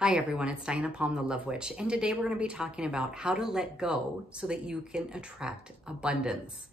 Hi everyone, it's Diana Palm, the Love Witch, and today we're going to be talking about how to let go so that you can attract abundance.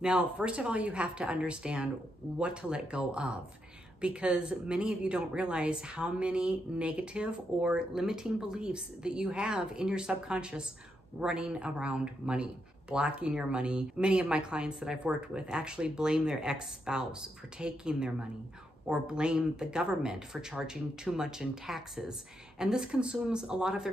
Now, first of all, you have to understand what to let go of because many of you don't realize how many negative or limiting beliefs that you have in your subconscious running around money blocking your money. Many of my clients that I've worked with actually blame their ex-spouse for taking their money or blame the government for charging too much in taxes. And this consumes a lot of their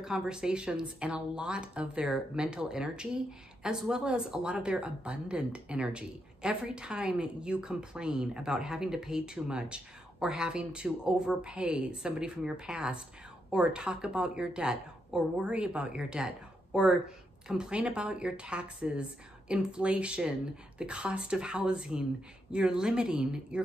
conversations and a lot of their mental energy, as well as a lot of their abundant energy. Every time you complain about having to pay too much or having to overpay somebody from your past or talk about your debt or worry about your debt or complain about your taxes inflation, the cost of housing, you're limiting your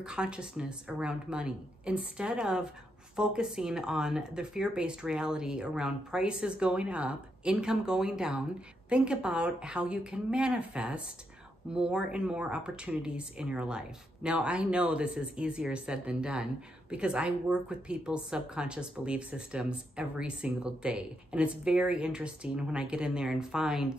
consciousness around money. Instead of focusing on the fear-based reality around prices going up, income going down, think about how you can manifest more and more opportunities in your life. Now, I know this is easier said than done because I work with people's subconscious belief systems every single day. And it's very interesting when I get in there and find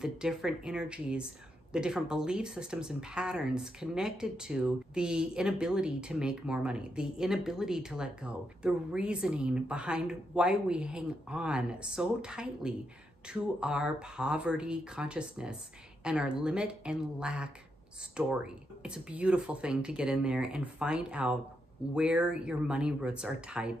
the different energies the different belief systems and patterns connected to the inability to make more money, the inability to let go, the reasoning behind why we hang on so tightly to our poverty consciousness and our limit and lack story. It's a beautiful thing to get in there and find out where your money roots are tied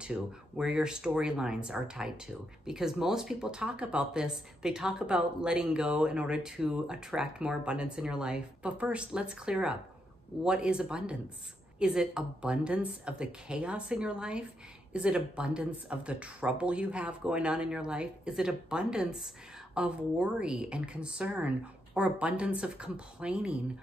to, where your storylines are tied to. Because most people talk about this, they talk about letting go in order to attract more abundance in your life. But first, let's clear up what is abundance? Is it abundance of the chaos in your life? Is it abundance of the trouble you have going on in your life? Is it abundance of worry and concern or abundance of complaining,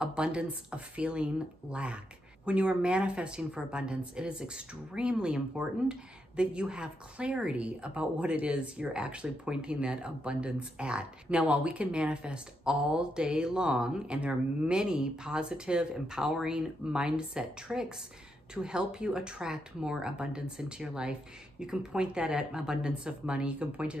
abundance of feeling lack? When you are manifesting for abundance, it is extremely important that you have clarity about what it is you're actually pointing that abundance at. Now, while we can manifest all day long, and there are many positive, empowering mindset tricks to help you attract more abundance into your life, you can point that at abundance of money, you can point it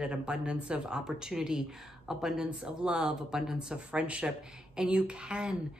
at abundance of opportunity, abundance of love, abundance of friendship, and you can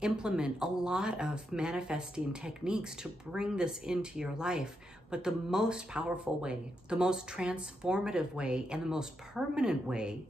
implement a lot of manifesting techniques to bring this into your life. But the most powerful way, the most transformative way, and the most permanent way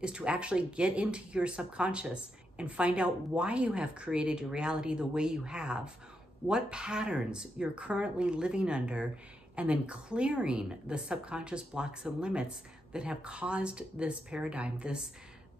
is to actually get into your subconscious and find out why you have created your reality the way you have, what patterns you're currently living under, and then clearing the subconscious blocks and limits that have caused this paradigm, this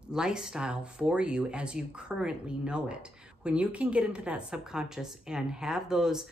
lifestyle for you as you currently know it. When you can get into that subconscious and have those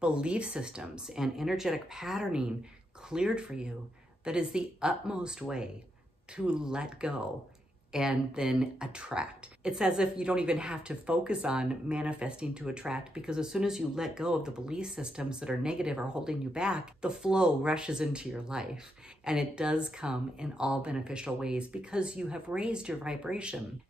belief systems and energetic patterning cleared for you, that is the utmost way to let go and then attract. It's as if you don't even have to focus on manifesting to attract because as soon as you let go of the belief systems that are negative or holding you back, the flow rushes into your life. And it does come in all beneficial ways because you have raised your vibration.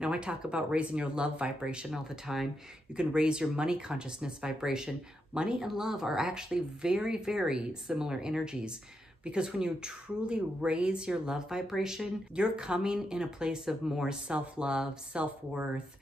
Now, I talk about raising your love vibration all the time. You can raise your money consciousness vibration. Money and love are actually very, very similar energies because when you truly raise your love vibration, you're coming in a place of more self-love, self-worth,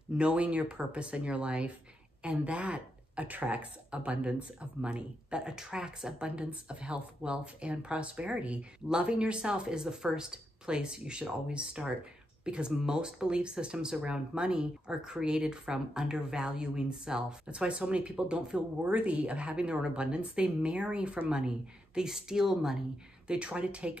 knowing your purpose in your life, and that attracts abundance of money, that attracts abundance of health, wealth, and prosperity. Loving yourself is the first place you should always start because most belief systems around money are created from undervaluing self. That's why so many people don't feel worthy of having their own abundance. They marry for money, they steal money, they try to take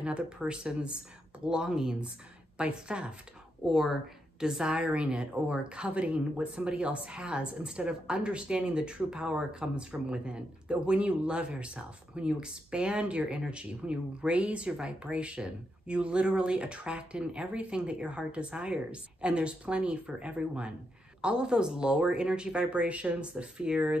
another person's belongings by theft or desiring it or coveting what somebody else has instead of understanding the true power comes from within. That when you love yourself, when you expand your energy, when you raise your vibration, you literally attract in everything that your heart desires. And there's plenty for everyone. All of those lower energy vibrations, the fear,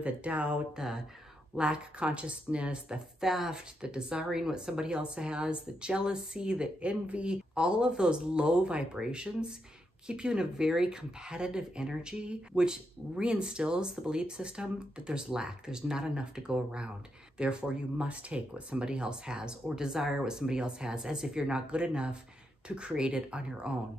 the doubt, the lack consciousness, the theft, the desiring what somebody else has, the jealousy, the envy, all of those low vibrations keep you in a very competitive energy, which reinstills the belief system that there's lack, there's not enough to go around. Therefore, you must take what somebody else has or desire what somebody else has as if you're not good enough to create it on your own.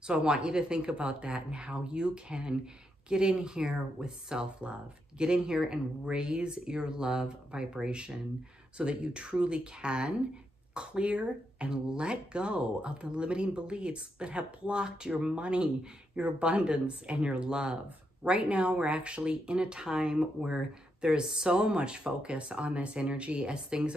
So I want you to think about that and how you can get in here with self love. Get in here and raise your love vibration so that you truly can clear and let go of the limiting beliefs that have blocked your money, your abundance, and your love. Right now, we're actually in a time where there is so much focus on this energy as things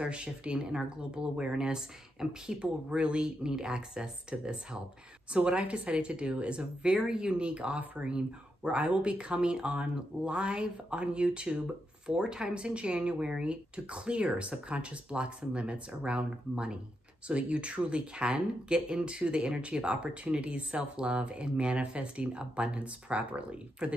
are shifting in our global awareness, and people really need access to this help. So, what I've decided to do is a very unique offering where I will be coming on live on YouTube four times in January to clear subconscious blocks and limits around money so that you truly can get into the energy of opportunities, self love, and manifesting abundance properly for the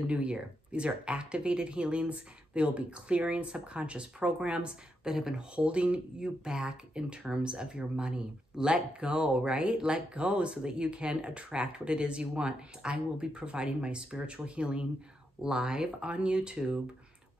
new year. These are activated healings. They will be clearing subconscious programs that have been holding you back in terms of your money. Let go, right? Let go so that you can attract what it is you want. I will be providing my spiritual healing live on YouTube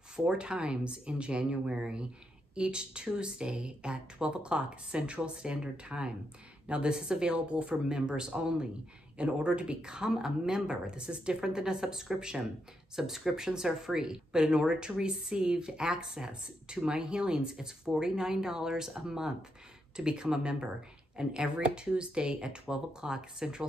four times in January each Tuesday at 12 o'clock Central Standard Time. Now, this is available for members only. In order to become a member, this is different than a subscription. Subscriptions are free, but in order to receive access to my healings, it's $49 a month to become a member. And every Tuesday at 12 o'clock Central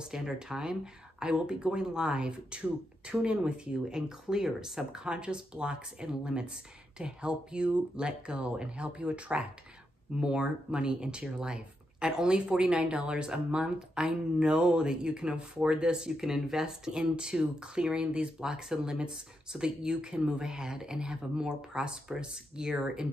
Standard Time, I will be going live to tune in with you and clear subconscious blocks and limits to help you let go and help you attract more money into your life. At only $49 a month, I know that you can afford this. You can invest into clearing these blocks and limits so that you can move ahead and have a more prosperous year in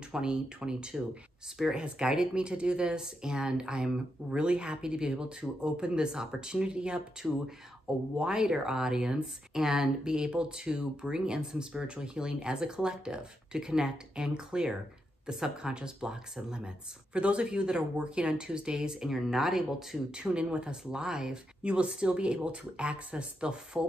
2022. Spirit has guided me to do this, and I'm really happy to be able to open this opportunity up to a wider audience and be able to bring in some spiritual healing as a collective to connect and clear the subconscious blocks and limits. For those of you that are working on Tuesdays and you're not able to tune in with us live, you will still be able to access the full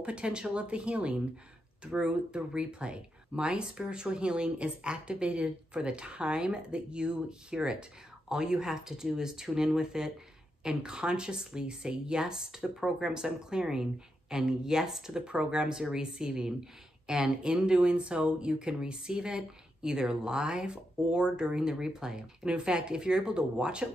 potential of the healing through the replay. My spiritual healing is activated for the time that you hear it. All you have to do is tune in with it and consciously say yes to the programs I'm clearing and yes to the programs you're receiving. And in doing so, you can receive it either live or during the replay. And in fact, if you're able to watch it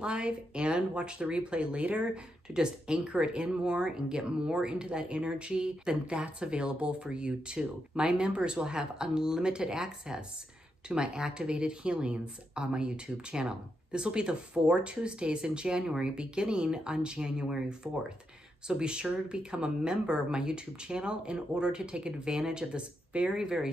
live and watch the replay later to just anchor it in more and get more into that energy, then that's available for you too. My members will have unlimited access to my activated healings on my YouTube channel. This will be the four Tuesdays in January, beginning on January 4th. So be sure to become a member of my YouTube channel in order to take advantage of this very, very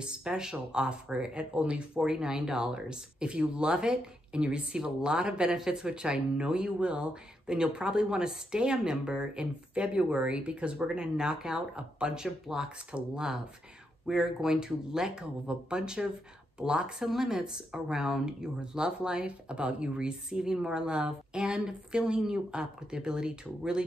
special offer at only $49. If you love it and you receive a lot of benefits, which I know you will, then you'll probably want to stay a member in February because we're going to knock out a bunch of blocks to love. We're going to let go of a bunch of blocks and limits around your love life, about you receiving more love, and filling you up with the ability to really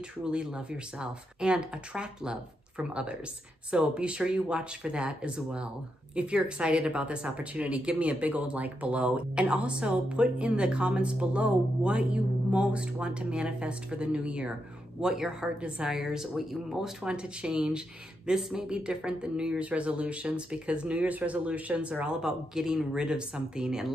truly love yourself and attract love from others. So be sure you watch for that as well. If you're excited about this opportunity, give me a big old like below. And also put in the comments below what you most want to manifest for the new year what your heart desires, what you most want to change. This may be different than New Year's resolutions because New Year's resolutions are all about getting rid of something and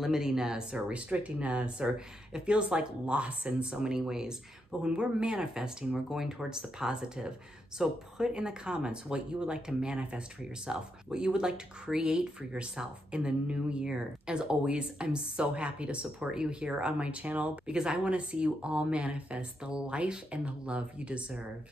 limiting us or restricting us, or it feels like loss in so many ways. But when we're manifesting, we're going towards the positive. So put in the comments what you would like to manifest for yourself, what you would like to create for yourself in the new year. As always, I'm so happy to support you here on my channel because I want to see you all manifest the life and the love you deserve.